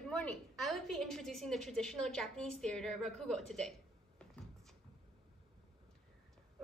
Good morning. I will be introducing the traditional Japanese theater Rakugo today.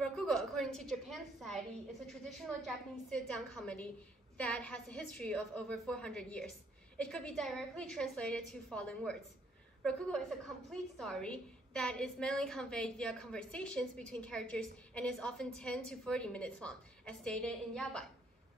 Rakugo, according to Japan Society, is a traditional Japanese sit-down comedy that has a history of over 400 years. It could be directly translated to following words. Rakugo is a complete story that is mainly conveyed via conversations between characters and is often 10 to 40 minutes long, as stated in Yabai.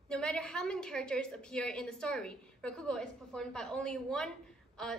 No matter how many characters appear in the story, Rakugo is performed by only one uh,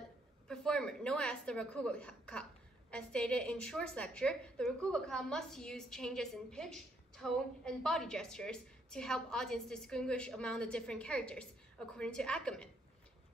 performer, known as the Rakugo ka. As stated in Shore's lecture, the Rakugoka must use changes in pitch, tone, and body gestures to help audience distinguish among the different characters, according to Ackerman.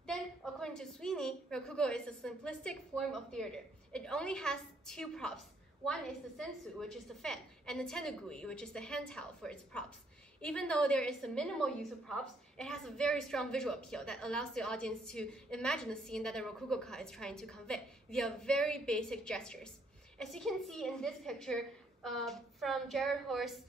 Then, according to Sweeney, Rakugo is a simplistic form of theater. It only has two props. One is the sensu, which is the fan, and the tenugui, which is the hand towel for its props. Even though there is a minimal use of props, it has a very strong visual appeal that allows the audience to imagine the scene that the Rakugoka is trying to convey via very basic gestures. As you can see in this picture uh, from Jared Horst's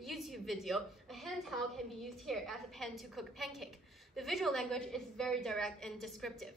YouTube video, a hand towel can be used here as a pan to cook pancake. The visual language is very direct and descriptive.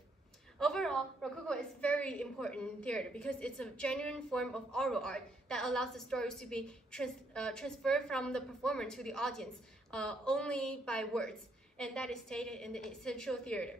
Overall, Rakugo is very important in theater because it's a genuine form of oral art that allows the stories to be trans uh, transferred from the performer to the audience uh, only by words, and that is stated in the essential theater.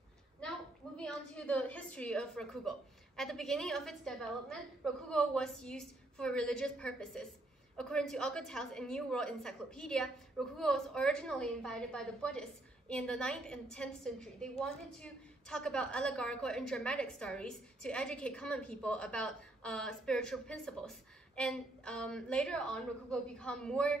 Now, moving on to the history of Rakugo. At the beginning of its development, Rakugo was used for religious purposes. According to Alcatel's A New World Encyclopedia, Rakugo was originally invited by the Buddhists in the 9th and 10th century. They wanted to talk about allegorical and dramatic stories to educate common people about uh, spiritual principles. And um, later on, Rakugo became more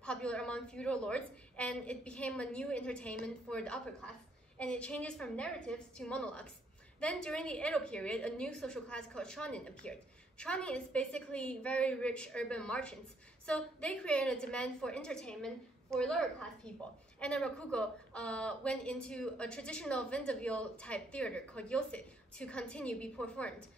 popular among feudal lords, and it became a new entertainment for the upper class. And it changes from narratives to monologues. Then, during the Edo period, a new social class called shonin appeared. Shonin is basically very rich urban merchants, so they created a demand for entertainment for lower class people. And then Rakugo uh, went into a traditional vaudeville type theater called Yosei to continue be performed.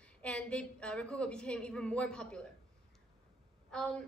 And they, uh, Rakugo became even more popular. Um,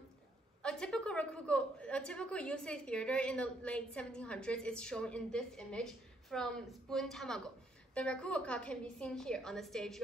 a typical Rakugo, a typical Yosei theater in the late 1700s is shown in this image from Spoon Tamago. The Rakugoka can be seen here on the stage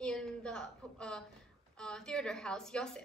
in the uh, uh, theater house Yosei.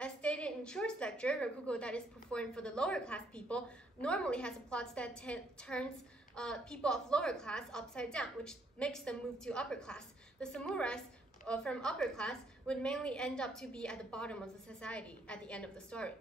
As stated in Shore's lecture, Rakugo that is performed for the lower class people normally has a plot that turns uh, people of lower class upside down, which makes them move to upper class. The samurais uh, from upper class would mainly end up to be at the bottom of the society at the end of the story.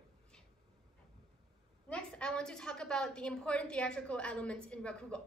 Next, I want to talk about the important theatrical elements in Rakugo.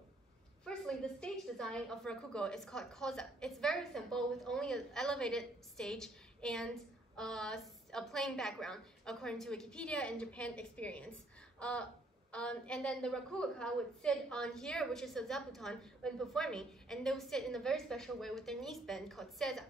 Firstly, the stage design of Rakugo is called koza. It's very simple with only an elevated stage and uh, a plain background, according to Wikipedia and Japan Experience. Uh, um, and then the rakugoka would sit on here, which is a zabuton, when performing, and they would sit in a very special way with their knees bent called seiza.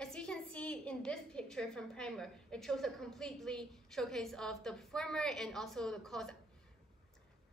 As you can see in this picture from Primer, it shows a completely showcase of the performer and also the koza.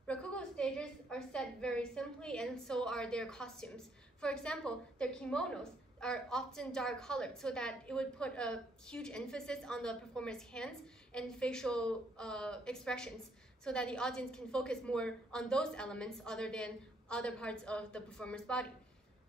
Rakugo stages are set very simply and so are their costumes. For example, their kimonos are often dark colored so that it would put a huge emphasis on the performer's hands and facial uh, expressions so that the audience can focus more on those elements other than other parts of the performer's body.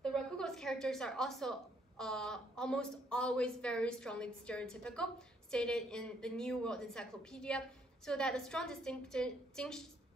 The Rakugo's characters are also uh, almost always very strongly stereotypical, stated in the New World Encyclopedia, so that the strong,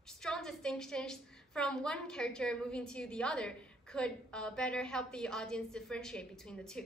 strong distinctions from one character moving to the other could uh, better help the audience differentiate between the two.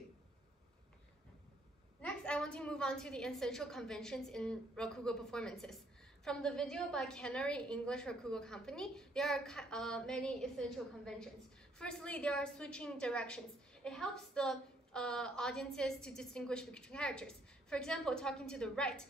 Next, I want to move on to the essential conventions in Rakugo performances. From the video by Canary English Rakugo Company, there are uh, many essential conventions. Firstly, there are switching directions. It helps the uh, audiences to distinguish between characters. For example, talking to the right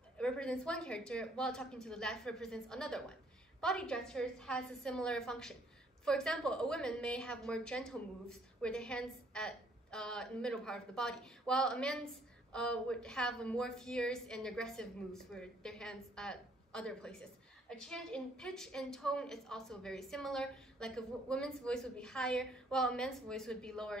represents one character, while talking to the left represents another one. Body gestures has a similar function. For example, a woman may have more gentle moves with their hands at uh, the middle part of the body, while a man's uh, would have more fierce and aggressive moves with their hands at other places. A change in pitch and tone is also very similar, like a woman's voice would be higher, while a man's voice would be lower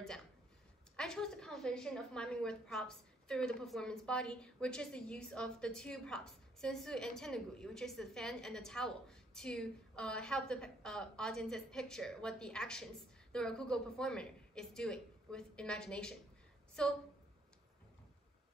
down. I chose the convention of miming with props through the performance body, which is the use of the two props, sensu and tenugui, which is the fan and the towel, to uh, help the uh, audiences picture what the actions the Rakugo performer is doing with imagination. So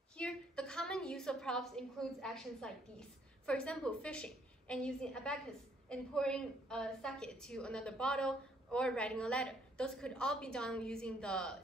here, the common use of props includes actions like these. For example, fishing and using abacus and pouring a sake to another bottle or writing a letter. Those could all be done using the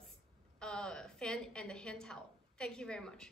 uh, fan and hand towel. Thank you very much.